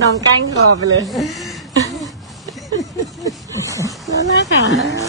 น้องก้านคอไปเลยโลล่าค่ะ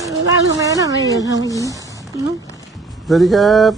โลล่ารู้ไหมว่าทำอะไรอยู่คะเมื่อกี้อืมสวัสดีครับ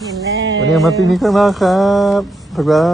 เห็นแล้ววันนี้มาปีนี้ข้างนอกครับพวกเรา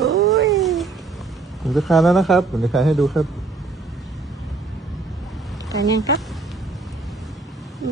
อุ้ยผมจะคานแล้วนะครับ ผมจะคานให้ดูครับแต่ยังครับ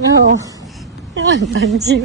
โอ้ไม่หลังพันจิว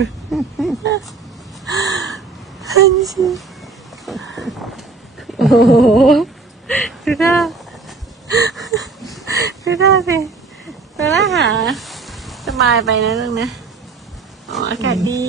พันจิวโอ้โหดูท่าดูท่าสิดูท่าหา สบายไปนะลูกนะ อ๋อ อากาศดี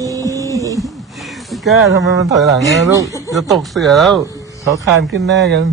พี่ก้าทำไมมันถอยหลังนะลูก จะตกเสือแล้วเขาคานขึ้นแน่กัน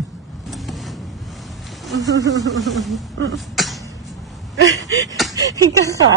พี่ก็ขา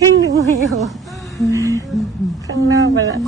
ขึ้นดูอยู่ข้างนอกไปแล้ว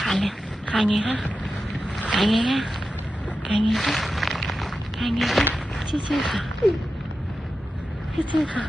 ขายเลยขายไงคะขายไงคะขายไงคะขายไงคะชื่อๆค่ะชื่อๆค่ะ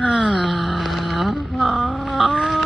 อ่าข้างหลังข้างหลังทำอะไรกันอยู่ครับข้างหลังทำอะไรกันอยู่ครับข้างหลังทำอะไรกันอยู่ครับไปลูกไปฮึบฮึบอุ้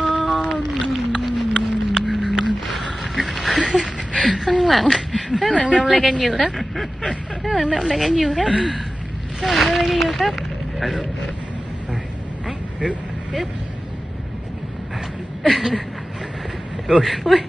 ยอุ้ย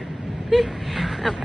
เอาไป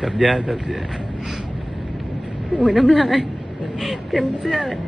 จับยาจับยาโอ้ยน้ำลายเต็มเสื้อเลย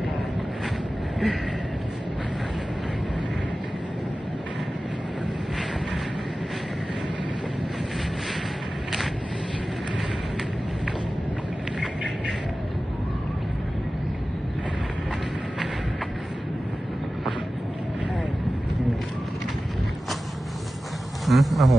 อืมโอ้โห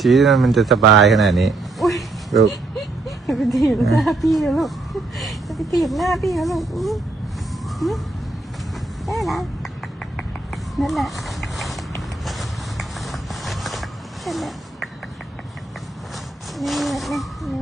ชีวิตมันจะสบายขนาดนี้ลูกอย่าไปถีบหน้าพี่นะลูกอย่าไปถีบหน้าพี่นะลูกอื้ออื้อได้ละนั่นแหละนั่นแหละนี่แหละนะนี่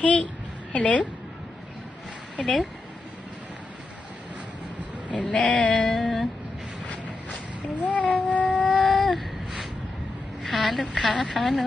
Hey hello hello hello hello ขา ลูกขาขาหนู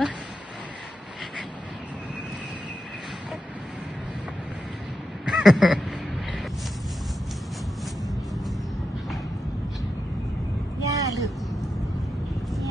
ย่าลูก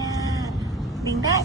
ย่าดึงได้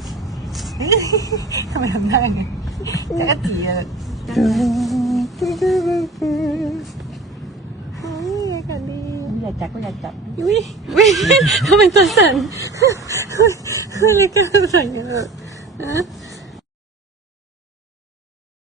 ทำไมทำได้ไงจะกระจีอะเฮ้ยอากาศดี อย่า จับก็อย่าจับอุ้ยอุ้ยทำไมตัวสั่นไม่เลยกล้าสั่นกันเลยฮะ